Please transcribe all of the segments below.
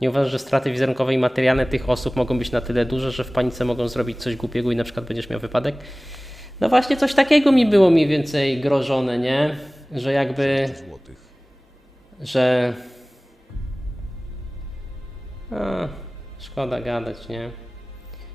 Nie uważasz, że straty wizerunkowe i materialne tych osób mogą być na tyle duże, że w panice mogą zrobić coś głupiego i na przykład będziesz miał wypadek? No właśnie coś takiego mi było mniej więcej grożone, nie? Że jakby, że... A, szkoda gadać, nie?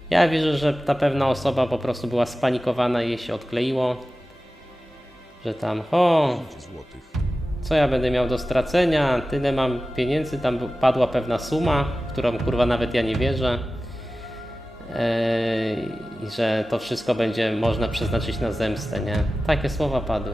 Ja wierzę, że ta pewna osoba po prostu była spanikowana i jej się odkleiło. Że tam, o. co ja będę miał do stracenia, tyle mam pieniędzy, tam padła pewna suma, w którą kurwa nawet ja nie wierzę. I że to wszystko będzie można przeznaczyć na zemstę, nie? Takie słowa padły.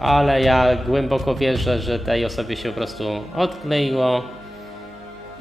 Ale ja głęboko wierzę, że tej osobie się po prostu odkleiło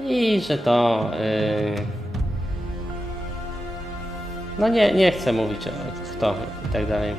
i że to. No nie, nie chcę mówić kto i tak dalej.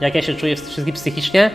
Jak ja się czuję wszystkim psychicznie?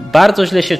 Bardzo źle się